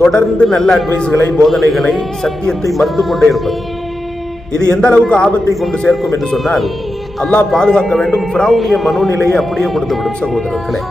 தொடர்ந்து நல்ல அட்வைஸ்களை போதனைகளை சத்தியத்தை மறுத்து கொண்டே இருப்பது. இது எந்த அளவுக்கு ஆபத்தை கொண்டு சேர்க்கும் என்று சொன்னால் அல்லாஹ் பாதுகாக்க வேண்டும். பிராவுனிய மனோநிலையை அப்படியே கொடுத்து விடும் சகோதரர்களே.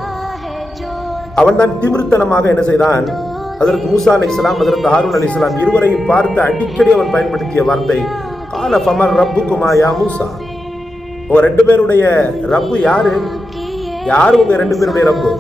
அவன்தான் திமிர்த்தனமாக என்ன செய்தான்? அதற்கு மூசா அலி இஸ்லாம் அதற்கு ஹாரூன் அலி இஸ்லாம் இருவரையும் பார்த்து அடிக்கடி அவன் பயன்படுத்திய வார்த்தை கால ஃபமர் ரப்புக்குமா யா மூசா? உங்க ரெண்டு பேருடைய ரப்பு யாரு? யாரு உங்க ரெண்டு பேருடைய ரப்பு?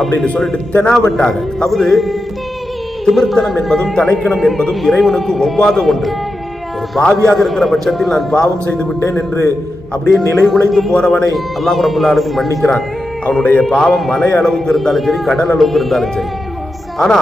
அப்படின்னு சொல்லிட்டு தெனாவட்டாக அதாவது திமிர்த்தனம் என்பதும் தலைக்கணம் என்பதும் இறைவனுக்கு ஒவ்வாத ஒன்று. ஒரு பாவியாக இருக்கிற பட்சத்தில் நான் பாவம் செய்து விட்டேன் என்று அப்படியே நிலை உழைந்து போறவனை அல்லாஹ் ரபுல் மன்னிக்கிறான். அவனுடைய பாவம் மலை அளவுக்கு இருந்தாலும் சரி கடல் அளவுக்கு இருந்தாலும் சரி. ஆனா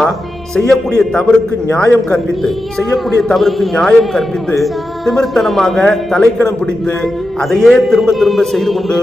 செய்யக்கூடிய தவறுக்கு நியாயம் கற்பித்து செய்யக்கூடிய தவறுக்கு நியாயம் கற்பித்து திமிர்த்தனமாக தலைக்கணம் பிடித்து அதையே திரும்ப திரும்ப செய்து கொண்டு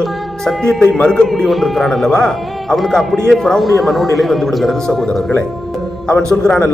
சத்தியத்தை மறுக்கக்கூடிய ஒன்று இருக்கிறான் அல்லவா? அவனுக்கு அப்படியே பிரௌனிய மனோநிலை வந்து விடுகிறது சகோதரர்களே. அவன் சொல்கிறான் அல்லவா